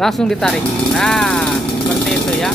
langsung ditarik. Nah seperti itu ya.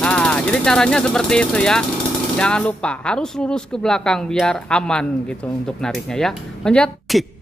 Nah jadi caranya seperti itu ya. Jangan lupa harus lurus ke belakang biar aman gitu untuk nariknya ya. Lanjut. Kick.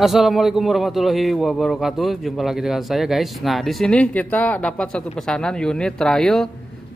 Assalamualaikum warahmatullahi wabarakatuh. Jumpa lagi dengan saya guys. Nah, di sini kita dapat satu pesanan unit trial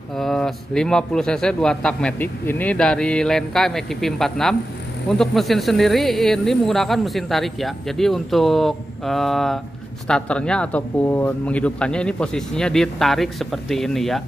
eh, 50 cc 2 tak matic. Ini dari Lenka MXP 46. Untuk mesin sendiri ini menggunakan mesin tarik ya. Jadi untuk eh, starternya ataupun menghidupkannya ini posisinya ditarik seperti ini ya.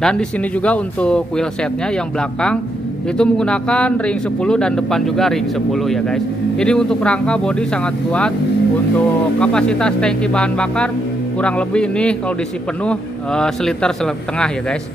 Dan di sini juga untuk wheel setnya yang belakang itu menggunakan ring 10 dan depan juga ring 10 ya guys. Ini untuk rangka bodi sangat kuat untuk kapasitas tangki bahan bakar kurang lebih ini kalau diisi penuh uh, seliter setengah ya guys.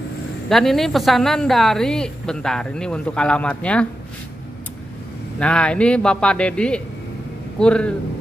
Dan ini pesanan dari bentar ini untuk alamatnya. Nah ini Bapak Dedi Kur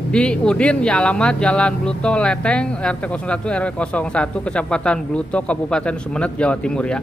di Udin ya alamat Jalan Bluto Leteng RT 01 RW 01 Kecamatan Bluto Kabupaten Sumeneb Jawa Timur ya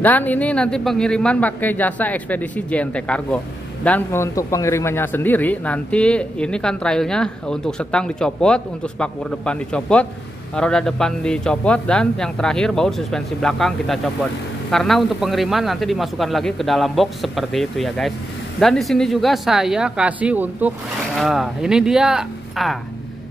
dan ini nanti pengiriman pakai jasa ekspedisi JNT Cargo. Dan untuk pengirimannya sendiri nanti ini kan trailnya untuk setang dicopot untuk spakbor depan dicopot roda depan dicopot dan yang terakhir baut suspensi belakang kita copot. Karena untuk pengiriman nanti dimasukkan lagi ke dalam box seperti itu ya guys. Dan di sini juga saya kasih untuk uh, ini dia ah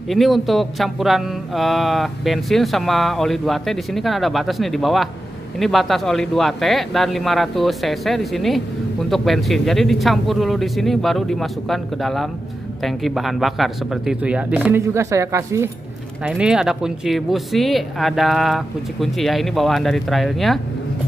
ini untuk campuran uh, bensin sama oli 2T di sini kan ada batas nih di bawah ini batas oli 2T dan 500 cc di sini untuk bensin. Jadi dicampur dulu di sini baru dimasukkan ke dalam tangki bahan bakar seperti itu ya. Di sini juga saya kasih Nah, ini ada kunci busi, ada kunci-kunci ya. Ini bawaan dari trailnya.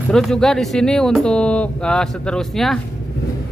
Terus juga di sini untuk uh, seterusnya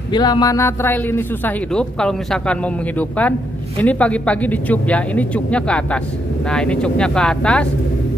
bila mana trail ini susah hidup, kalau misalkan mau menghidupkan, ini pagi-pagi dicup ya. Ini cupnya ke atas. Nah, ini cupnya ke atas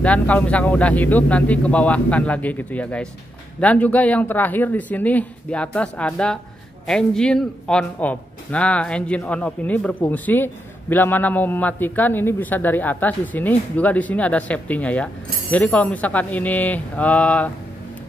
dan kalau misalkan udah hidup nanti ke bawahkan lagi gitu ya guys. Dan juga yang terakhir di sini di atas ada engine on off. Nah engine on off ini berfungsi. Bila mana mau mematikan ini bisa dari atas di sini. Juga di sini ada safety-nya ya. Jadi kalau misalkan ini uh,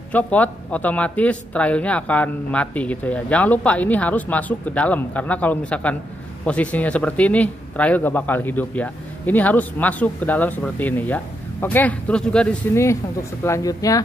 copot otomatis trailnya akan mati gitu ya. Jangan lupa ini harus masuk ke dalam. Karena kalau misalkan posisinya seperti ini trail gak bakal hidup ya. Ini harus masuk ke dalam seperti ini ya Oke, terus juga di sini untuk selanjutnya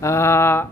uh,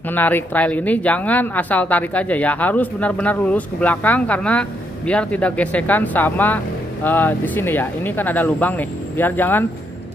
menarik trail ini jangan asal tarik aja ya, harus benar-benar lurus ke belakang karena biar tidak gesekan sama uh, di sini ya. Ini kan ada lubang nih, biar jangan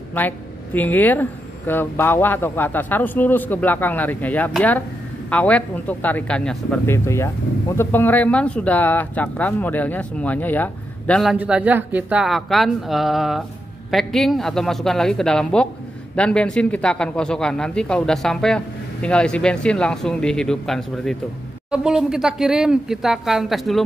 naik pinggir ke bawah atau ke atas, harus lurus ke belakang nariknya ya, biar awet untuk tarikannya seperti itu ya. Untuk pengereman sudah cakram modelnya semuanya ya. Dan lanjut aja kita akan uh, packing atau masukkan lagi ke dalam box dan bensin kita akan kosongkan. Nanti kalau udah sampai tinggal isi bensin langsung dihidupkan seperti itu. Sebelum kita kirim kita akan tes dulu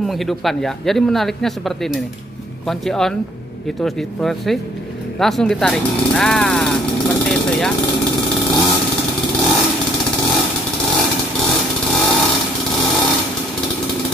menghidupkan ya. Jadi menariknya seperti ini nih. Kunci on itu harus diproses langsung ditarik. Nah seperti itu ya.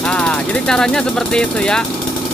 Nah jadi caranya seperti itu ya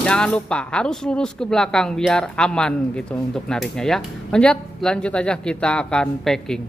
jangan lupa harus lurus ke belakang biar aman gitu untuk nariknya ya. Lanjut lanjut aja kita akan packing.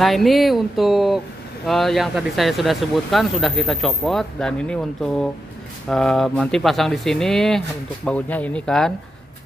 Nah ini untuk uh, yang tadi saya sudah sebutkan sudah kita copot. Dan ini untuk uh, nanti pasang di sini untuk bautnya ini kan.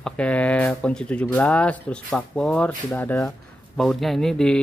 Pakai kunci 17 terus spakbor sudah ada bautnya ini di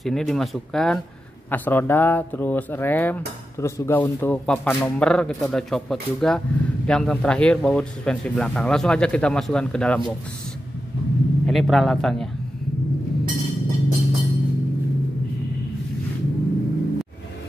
sini dimasukkan. As roda terus rem terus juga untuk papan nomor kita udah copot juga yang terakhir baut suspensi belakang. Langsung aja kita masukkan ke dalam box. Ini peralatannya.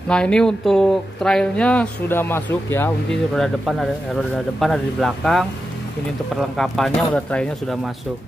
Nah ini untuk trailnya sudah masuk ya. Untuk roda depan ada eh, roda depan ada di belakang. Ini untuk perlengkapannya udah trailnya sudah masuk.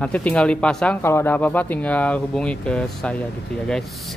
Nanti tinggal dipasang. Kalau ada apa-apa tinggal hubungi ke saya gitu ya guys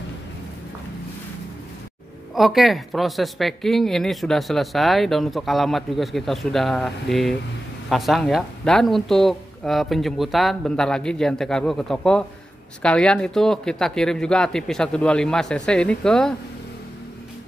Oke, proses packing ini sudah selesai dan untuk alamat juga kita sudah dipasang ya. Dan untuk e, penjemputan bentar lagi JNT Cargo ke toko. Sekalian itu kita kirim juga ATP 125 cc ini ke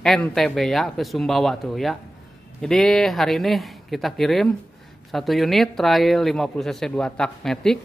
NTB ya, ke Sumbawa tuh ya. Jadi hari ini kita kirim satu unit trail 50 cc 2 tak Matic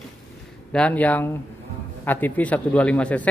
dan yang ATV 125 cc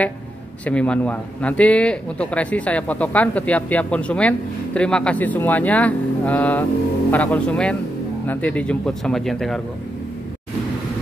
semi manual. Nanti untuk resi saya fotokan ke tiap-tiap konsumen. Terima kasih semuanya eh, para konsumen. Nanti dijemput sama JNT Cargo.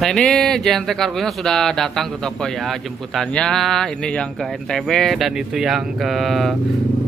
Nah ini JNT Cargonya sudah datang ke toko ya jemputannya. Ini yang ke NTB dan itu yang ke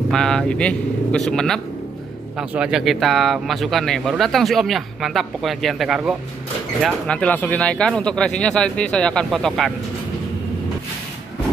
nah, ini ke Sumeneb. Langsung aja kita masukkan nih. Baru datang si omnya. Mantap pokoknya JNT Cargo. Ya nanti langsung dinaikkan. Untuk resinya nanti saya akan fotokan.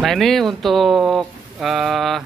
Nah ini untuk uh,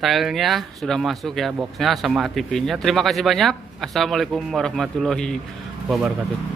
tilenya sudah masuk ya boxnya sama ATV-nya. Terima kasih banyak. Assalamualaikum warahmatullahi wabarakatuh.